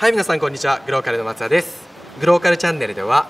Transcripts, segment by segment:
はい皆さんこんにちは。グローカルの松田です。グローカルチャンネルでは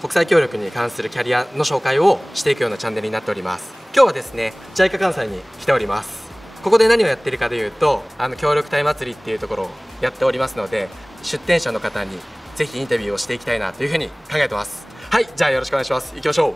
国際協力に関するキャリアの紹介をしていくようなチャンネルになっております。今日はですね JICA 関西に来ております。ここで何をやってるかというとあの協力隊祭りっていうところをやっておりますので出店者の方にぜひインタビューをしていきたいなというふうに考えてます。はいじゃあよろしくお願いします。行きましょ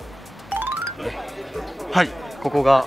う。はいここが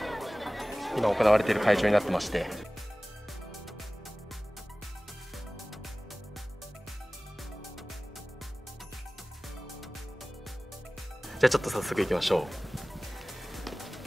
今行われている会場になってまして。じゃあちょっと早速行きましょ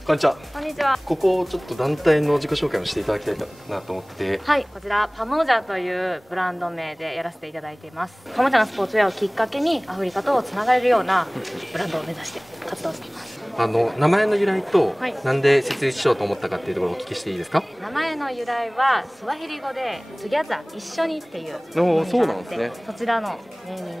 う。こんにちは。こんにちは。ここをちょっと団体の自己紹介をしていただきたいなと思って。はい、こちらパモジャというブランド名でやらせていただいています。パモジャのスポーツウェアをきっかけにアフリカとつながれるようなブランドを目指して活動しています。あの名前の由来と、はい。なんで設立しようと思ったかっていうところをお聞きしていいですか？名前の由来はスワヒリ語で「 together 一緒に」っていうおー意味があってそうなんですね。そちらのネーミン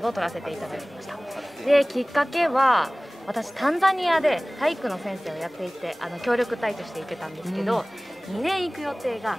グを取らせていただきました。できっかけは私タンザニアで体育の先生をやっていてあの協力隊として行ってたんですけど、2年行く予定が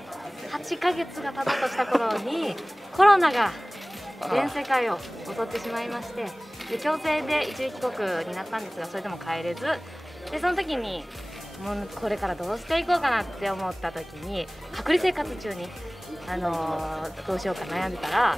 8ヶ月が経とうとした頃にコロナが全世界を襲ってしまいましてで強制で一時帰国になったんですがそれでも帰れずでその時にもうこれからどうしていこうかなって思った時に隔離生活中に、あのーどうしようか悩んでたら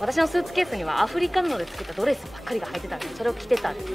私のスーツケースにはアフリカ布で作ったドレスばっかりが入ってたんですそれを着てたんです。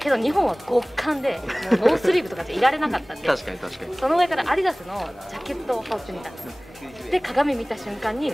けど日本は極寒で もうノースリーブとかじゃいられなかったんで。確かに確かに。その上からアディダスのジャケットを羽織ってみたんです。で鏡見た瞬間に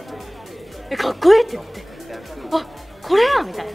えかっこいいって思ってあこれやみたいな。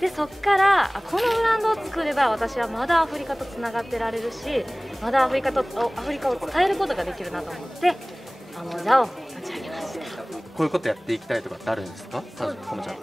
でそっからあこのブランドを作れば私はまだアフリカとつながってられるしまだアフリカとおアフリカを伝えることができるなと思ってあの座を立ち上げましたこういうことやっていきたいとかってあるんですか？さこのちゃん。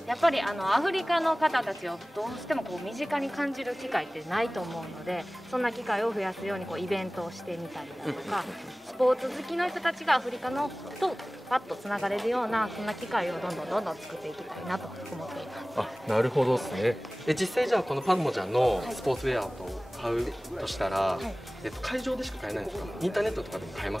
やっぱりあのアフリカの方たちをどうしてもこう身近に感じる機会ってないと思うのでそんな機会を増やすようにこうイベントをしてみたりだとかスポーツ好きの人たちがアフリカのとパッとつながれるようなそんな機会をどんどんどんどん作っていきたいなと思っています。あなるほどですね。え実際じゃあこのパンモちゃんのスポーツウェアと買うとしたら、い。えっと、会場でしか買えないんですか？インターネットとかでも買えま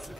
す？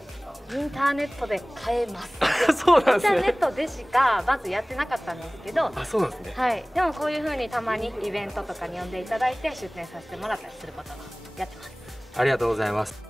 インターネットで買えます。そうなんインターネットでしかまずやってなかったんですけど、あそうなんですね。はい、でもこういう風にたまにイベントとかに呼んでいただいて出店させてもらったりすることはやってます。ありがとうございます。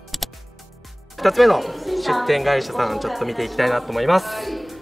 2つ目の出店会社さんちょっと見ていきたいなと思います。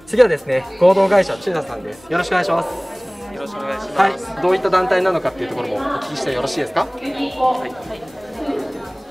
次はですね合同会社チューダさんです。よろしくお願いします。よろしくお願いします。はい。どういった団体なのかっていうところもお聞きしてよろしいですか？はい、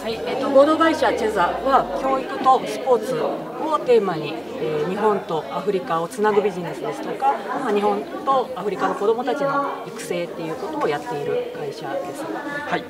えっと合同会社チェザは教育とスポーツをテーマに、えー日本とアフリカをつなぐビジネスですとか、まあ、日本とアフリカの子どもたちの育成っていうことをやっている会社です。はい。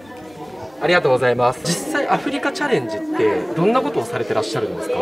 ありがとうございます。実際アフリカチャレンジってどんなことをされてらっしゃるんですか？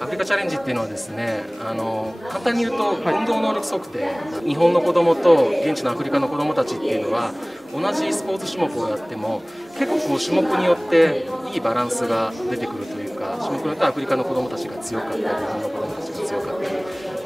アフリカチャレンジっていうのはですね、あの簡単に言うと運動能力測定、日本の子どもと現地のアフリカの子どもたちっていうのは同じスポーツ種目をやっても結構こう種目によっていいバランスが出てくるというか、種目によってはアフリカの子どもたちが強かったり、日本の子どもたちが強かったり、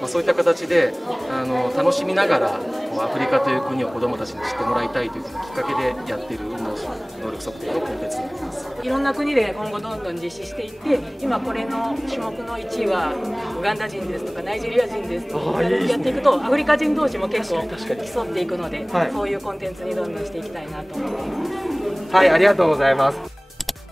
まあ、そういった形であの楽しみながらこうアフリカという国を子供たちに知ってもらいたいというきっかけでやっている運動能力測定のコンテンツになります。いろんな国で今後どんどん実施していって今これの種目の1位はウガンダ人ですとかナイジェリア人ですとかやっていくとアフリカ人同士も結構競っていくので、はいそういうコンテンツにどんどんしていきたいなと思っています。はい、ありがとうございます。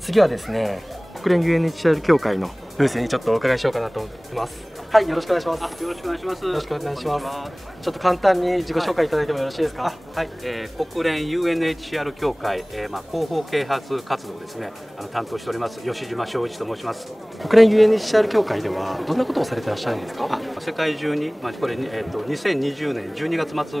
次はですね、国連 UNHCR 協会のブースにちょっとお伺いしようかなと思ってます。はい、よろしくお願いします。よろしくお願いします。よろしくお願いしますちょっと簡単に自己紹介いただいてもよろしいですか？はい、えー国連 UNHCR 協会、えーまあ広報啓発活動ですね。あの担当しております吉島正一と申します。国連 UNHCR 協会ではどんなことをされてらっしゃるんですか？あ世界中に、まあ、これに、えー、と2020年12月末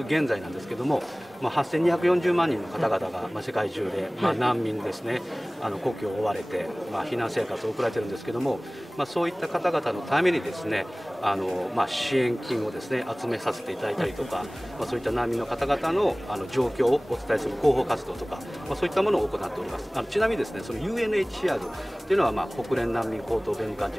現在なんですけども、まあ、8240万人の方々が、まあ、世界中で、まあ、難民ですねあの故郷を追われて、まあ、避難生活を送られてるんですけども、まあ、そういった方々のためにですねあの、まあ、支援金をですね集めさせていただいたりとか、まあ、そういった難民の方々のあの状況をお伝えする広報活動とか、まあ、そういったものを行っております。あのちなみにですねその UNHCR というのは、まあ、国連難民高等弁務官事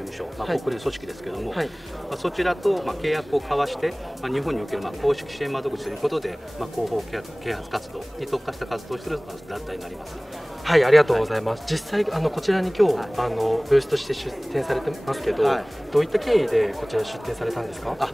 務所、まあ、はい。国連組織ですけども、はい。まあ、そちらと、まあ、契約を交わして、まあ、日本における、まあ、公式支援窓口ということで、まあ、広報啓発活動に特化した活動をしているまあ団体になります。はい、ありがとうございます。実際あのこちらに今日、はい。あのブースとして出展されてますけど、はい。どういった経緯でこちら出展されたんですか？あ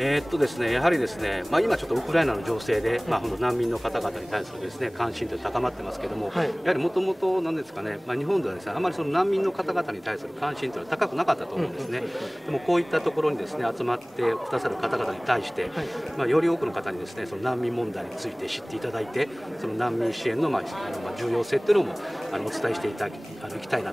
えー、っとですねやはりですね、まあ、今ちょっとウクライナの情勢で、まあ、この難民の方々に対するですね関心という高まってますけども、はい、やはりもともとなんですかね、まあ、日本ではですねあまりその難民の方々に対する関心というのは高くなかったと思うんですね、でもこういったところにですね集まってくださる方々に対して、はい、まあ、より多くの方にですねその難民問題について知っていただいてその難民支援のまああのまあ重要性というのもあのお伝えしていただきあのいきたいな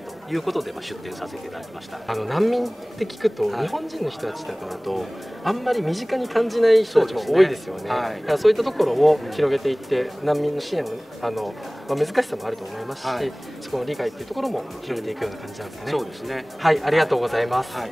ということでまあ出展させていただきました。あの難民って聞くと、はい、日本人の人たちとかだとあんまり身近に感じない人たちも多いですよね。そう、ね。はい、そういったところを広げていって、難民の支援のあの、まあ、難しさもあると思いますし、はい、そこの理解っていうところも広げていくような感じなんですかね。そうですね。はい、ありがとうございます。はい。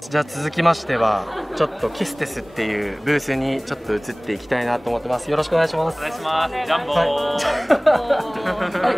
じゃあ続きましてはちょっとキステスっていうブースにちょっと移っていきたいなと思ってます。よろしくお願いします。お願いします。ジャンボ。は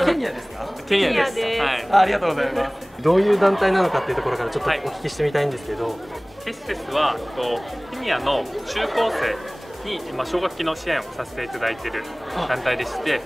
い、ケニアですか？ケニアです。はい。ありがとうございますどういう団体なのかっていうところからちょっとお聞きしてみたいんですけど、はい、キステスはとケニアの中高生に今奨学金の支援をさせていただいている団体でして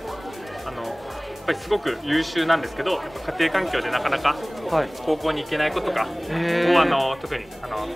あのぱりすごく優秀なんですけどやっぱ家庭環境でなかなか高校に行けない子とかをあの特にあの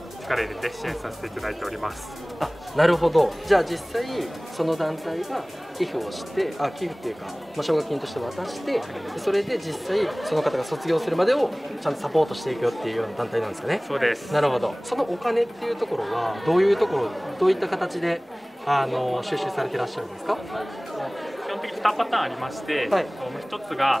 力入れて支援させていただいております。あなるほど。じゃあ実際その団体が寄付をしてあ寄付っていうか、まあ、奨学金として渡してそれで実際その方が卒業するまでをちゃんとサポートしていくよっていうような団体なんですかね？そうです。なるほど。そのお金っていうところはどういうところどういった形であの収集されていらっしゃるんですか？基本的に2パターンありまして、はい、1つが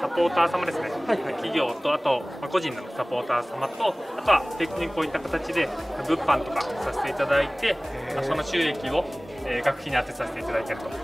サポーター様ですね、はい、企業とあと個人のサポーター様とあとは定期的にこういった形で物販とかさせていただいて、まあ、その収益を学費に充てさせていただいているというと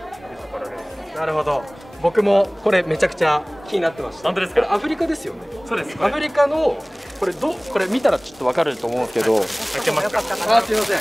ころです。なるほど。僕もこれめちゃくちゃ気になってました。本当ですか？アフリカですよね。そうです。アフリカのこれどこれ見たらちょっとわかると思うんですけど、開けますか？あすいません。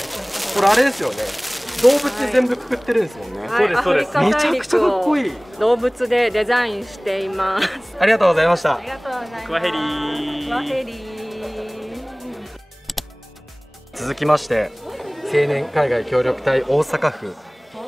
これあれですよね動物で全部くくってるんですもんね、はい、そうですそうです。めちゃくちゃかっこいい。動物でデザインしています。ありがとうございました。ありがとうございます。クワヘリクワヘリ続きまして青年海外協力隊大阪府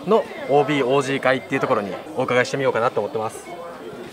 の OBOG 会っていうところにお伺いしてみようかなと思ってます。よ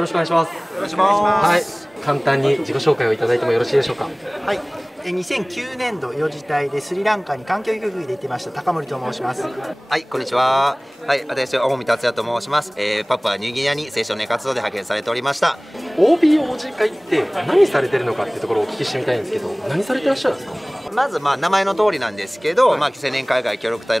ろしくお願いします。よろしくお願いします、はい、簡単に自己紹介をいただいてもよろしいでしょうか？はい2009年度幼児隊でスリランカに環境教育で行ってました高森と申します。はいこんにちは。はい私は大見達也と申します、えー、パプアニューギニアに青少年活動で派遣されておりました。OBOG 会って何されてるのかっていうところをお聞きしてみたいんですけど何されてらっしゃるんですか？まずまあ名前の通りなんですけど、はい、まあ、青年海外協力隊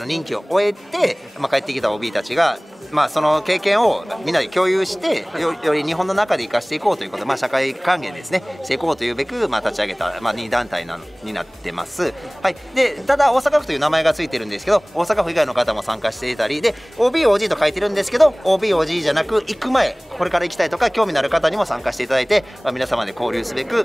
の任期を終えて、まあ、帰ってきた OB たちがまあ、その経験をみんなで共有してよより日本の中で生かしていこうということ、まあ、社会還元ですね。していこうというべく、まあ、立ち上げた、まあ、2団体なになってます、はい、でただ大阪府という名前がついてるんですけど大阪府以外の方も参加していたりで OBOG と書いてるんですけど OBOG じゃなく行く前これから行きたいとか興味のある方にも参加していただいて、まあ、皆様で交流すべく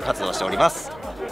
活動しております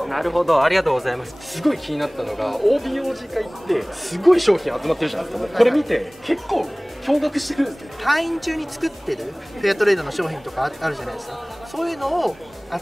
なるほどありがとうございます。すごい気になったのが OBOG 会ってすごい商品集まってるじゃないですか。これ見て結構驚愕してるんですけ隊員中に作ってるフェアトレードの商品とかあるじゃないですか。そういうのを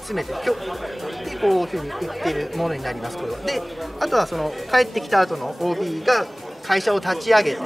集めて今日でこういうふうに売ってるものになりますこれは。であとはその帰ってきた後の OB が会社を立ち上げて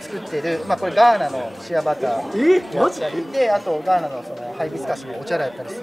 作ってる、まあ、これガーナのシアバターやったりであとガーナのそのハイビスカスのお茶らやったりする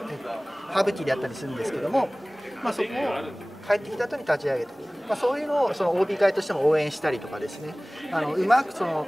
ハーブティーであったりするんですけども、まあ、そこを帰ってきた後に立ち上げてまあ、そういうのをその OB 会としても応援したりとかですね。あのうまくその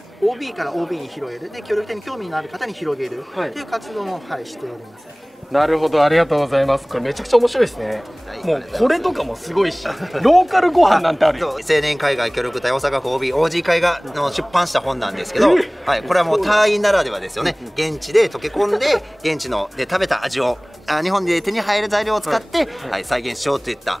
OB から OB に広げる。で協力隊に興味のある方に広げる。っていう活動も、はい、しております。なるほどありがとうございます。これめちゃくちゃ面白いですね。もうこれとかもすごいしローカルご飯なんてある 青年海外協力隊大阪府 OBOG 会がの出版した本なんですけど、はい、これはもう隊員ならではですよね。現地で溶け込んで現地ので食べた味をあ日本で手に入る材料を使って、はい、はい、再現しようといった、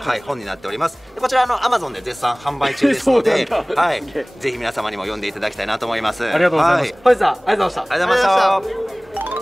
はい、本になっております。こちらのアマゾンで絶賛販売中ですので はい、ぜひ皆様にも読んでいただきたいなと思います。ありがとうございます、はい、さんありがとうございました。ありがとうございました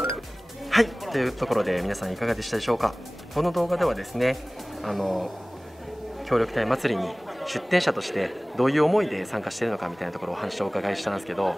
はいというところで皆さんいかがでしたでしょうか？この動画ではですねあの協力隊祭りに出展者としてどういう思いで参加しているのかみたいなところをお話をお伺いしたんですけど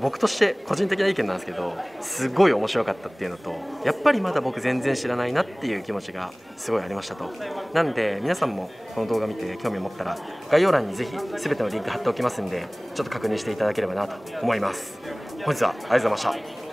僕として個人的な意見なんですけどすごい面白かったっていうのとやっぱりまだ僕全然知らないなっていう気持ちがすごいありましたと。なんで皆さんもこの動画見て興味を持ったら概要欄にぜひ全てのリンク貼っておきますんでちょっと確認していただければなと思います。本日はありがとうございました。